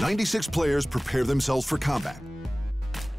96 players prepare themselves for combat,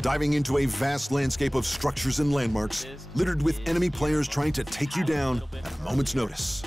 diving into a vast landscape of structures and landmarks littered with enemy players trying to take you down at a moment's notice.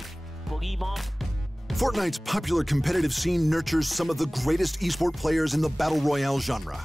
Fortnite's popular competitive scene nurtures some of the greatest esport players in the Battle Royale genre.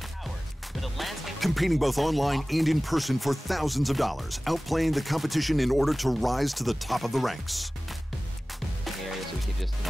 Competing both online and in person for thousands of dollars, outplaying the competition in order to rise to the top of the ranks.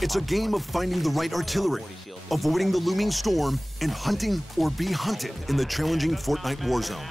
It's a game of finding the right artillery, avoiding the looming storm, and hunting or be hunted in the challenging Fortnite warzone.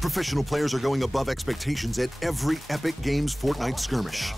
Professional players are going above expectations at every Epic Games Fortnite skirmish,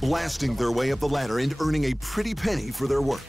blasting their way up the ladder and earning a pretty penny for their work.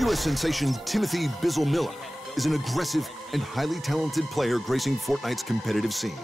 U.S. sensation Timothy Bizzle Miller is an aggressive and highly talented player gracing Fortnite's competitive scene.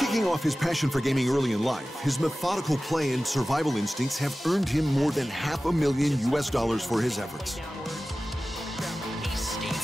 Kicking off his passion for gaming early in life, his methodical play and survival instincts have earned him more than half a million US dollars for his efforts.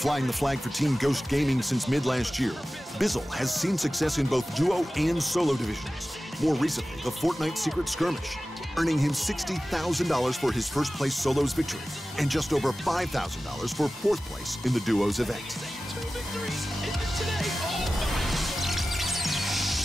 Flying the flag for Team Ghost Gaming since mid last year, Bizzle has seen success in both duo and solo divisions. More recently, the Fortnite Secret Skirmish, earning him $60,000 for his first place solos victory and just over $5,000 for fourth place in the duos event.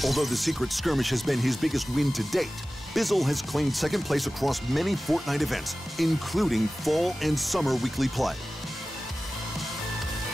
Although the Secret Skirmish has been his biggest win to date, Bizzle has claimed second place across many Fortnite events, including fall and summer weekly play.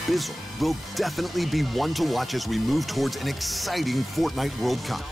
Bizzle will definitely be one to watch as we move towards an exciting Fortnite World Cup.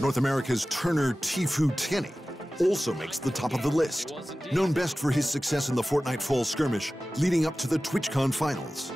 North America's Turner Tfue Tenney also makes the top of the list, known best for his success in the Fortnite Fall Skirmish leading up to the TwitchCon finals.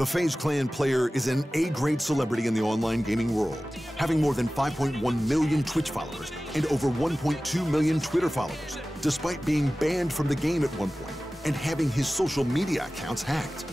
The FaZe Clan player is an A-grade celebrity in the online gaming world, having more than 5.1 million Twitch followers and over 1.2 million Twitter followers, despite being banned from the game at one point and having his social media accounts hacked.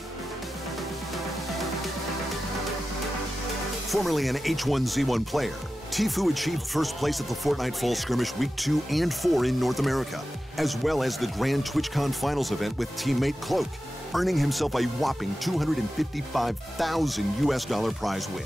Formerly an H1Z1 player, Tfue achieved first place at the Fortnite Fall Skirmish Week 2 and 4 in North America, as well as the Grand TwitchCon Finals event with teammate Cloak, earning himself a whopping 255,000 US dollar prize win.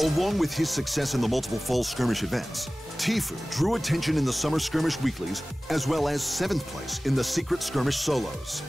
Along with his success in the multiple fall skirmish events, Tfue drew attention in the summer skirmish weeklies as well as seventh place in the secret skirmish solos.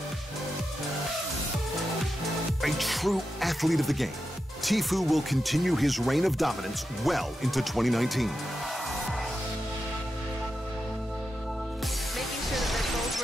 A true athlete of the game, Tfue will continue his reign of dominance well into 2019.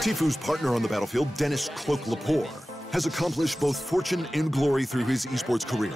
Tfue's partner on the battlefield, Dennis Cloak Lepore, has accomplished both fortune and glory through his esports career.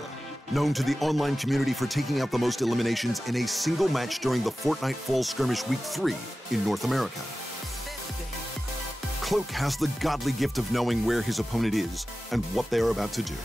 Known to the online community for taking out the most eliminations in a single match during the Fortnite Fall Skirmish Week 3 in North America. Cloak has the godly gift of knowing where his opponent is and what they are about to do.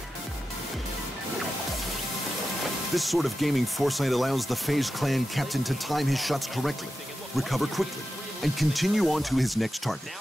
This sort of gaming foresight allows the FaZe clan captain to time his shots correctly, recover quickly, and continue on to his next target.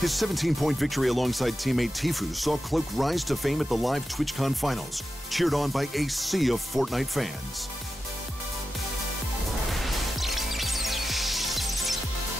His 17-point victory alongside teammate Tfue saw Cloak rise to fame at the live TwitchCon finals, cheered on by a sea of Fortnite fans.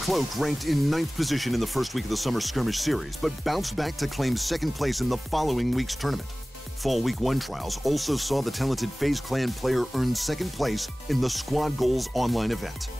Cloak ranked in ninth position in the first week of the Summer Skirmish Series, but bounced back to claim second place in the following week's tournament. Fall Week 1 trials also saw the talented FaZe Clan player earn second place in the Squad Goals online event.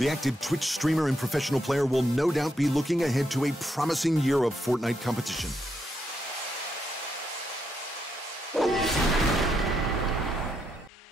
The active Twitch streamer and professional player will no doubt be looking ahead to a promising year of Fortnite competition.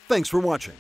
Thanks for watching.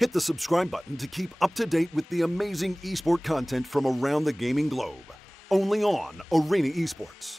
Hit the subscribe button to keep up to date with the amazing esport content from around the gaming globe. Only on Arena Esports.